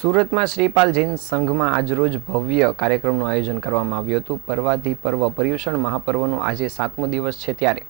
સુરતમાં શ્રીપાલ જૈન સંઘમાં આજરોજ ભવ્ય કાર્યક્રમનું આયોજન કરવામાં આવ્યું હતું. પર્વાધિ પર્વ પર્યુષણ મહાપર્વનો આજે સાતમો દિવસ છે ત્યારે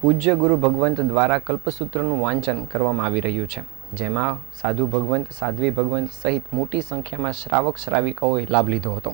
પૂજ્ય ગુરુ ભગવંત દ્વારા કલ્પસૂત્રનું વાંચન કરવામાં આવી રહ્યું છે, જેમાં સાધુ ભગવંત, સાધ્વી ભગવંત સહિત મોટી સંખ્યામાં શ્રાવક શ્રાવિકાઓએ લાભ લીધો હતો.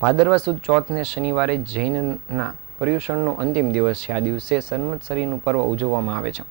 ભાદરવા સુદ ચોથને શનિવારે જૈનના પર્યુષણનો અંતિમ દિવસ છે. આ દિવસે સંવત્સરીનું પર્વ ઉજવવામાં આવે છે.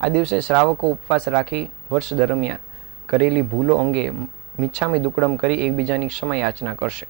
આ દિવસે શ્રાવકો ઉપવાસ રાખી વર્ષ દરમિયાન કરેલી ભૂલો અંગે મિચ્છામી દુકડમ કરી એકબીજાની ક્ષમા યાચના કરશે.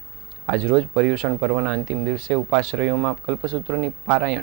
આજરોજ પર્યુષણ પર્વના અંતિમ દિવસે ઉપાશ્રયોમાં કલ્પસૂત્રની પારાયણ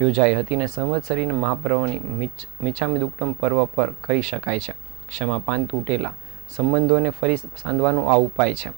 યોજાઈ હતી અને સંવત્સરીના મહાપર્વની મિચ્છ- મિચ્છામી દુકડમ પર્વ પર કરી શકાય છે. ક્ષમા પાન તૂટેલા સંબંધોને ફરી સાંધવાનો આ ઉપાય છે.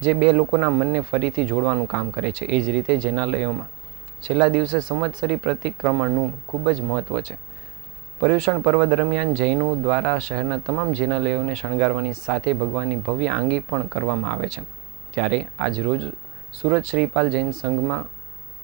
જે બે લોકોના મનને ફરીથી જોડવાનું કામ કરે છે. એ જ રીતે જેનાલયોમાં છેલ્લા દિવસે સંવત્સરી પ્રતિક્રમણનું ખૂબ જ મહત્વ છે. પર્યુષણ પર્વ દરમિયાન જૈનો દ્વારા શહેરના તમામ જૈનાલયોને શણગારવાની સાથે ભગવાનની ભવ્ય આંગી પણ કરવામાં આવે છે. ત્યારે આજ રોજ સુરત શ્રીપાલ જૈન સંઘમાં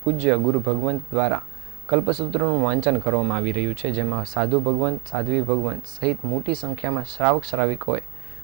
પૂજ્ય ગુરુ ભગવંત દ્વારા કલ્પસૂત્રનું વાંચન કરવામાં આવી રહ્યું છે, જેમાં સાધુ ભગવંત, સાધ્વી ભગવંત સહિત મોટી સંખ્યામાં શ્રાવક શ્રાવિકોએ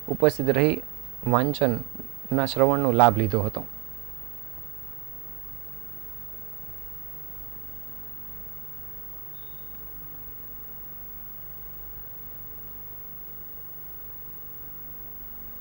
ઉપસ્થિત રહી વાંચનના શ્રવણનો લાભ લીધો હતો.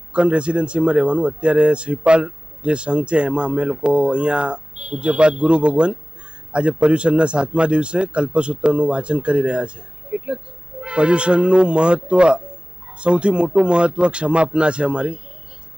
કોકન રેસિડેન્સીમાં રહેવાનું. અત્યારે શ્રીપાલ જે સંઘ છે એમાં અમે લોકો અહીંયા પૂજ્યપાદ ગુરુ ભગવાન આજે પર્યુષણના સાતમા દિવસે કલ્પસૂત્રનું વાંચન કરી રહ્યા છે. પર્યુષણનું મહત્વ સૌથી મોટું મહત્વ ક્ષમાપના છે અમારી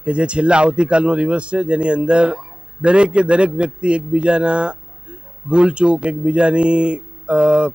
કે જે છેલ્લા આવતીકાલનો દિવસ છે જેની અંદર દરેકે દરેક વ્યક્તિ એકબીજાના ભૂલચૂક એકબીજાની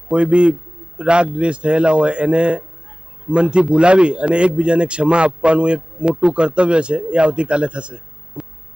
કોઈ બી રાગ દ્વેષ થયેલા હોય એને મનથી ભૂલાવી અને એકબીજાને ક્ષમા આપવાનું એક મોટું કર્તવ્ય છે એ આવતીકાલે થશે.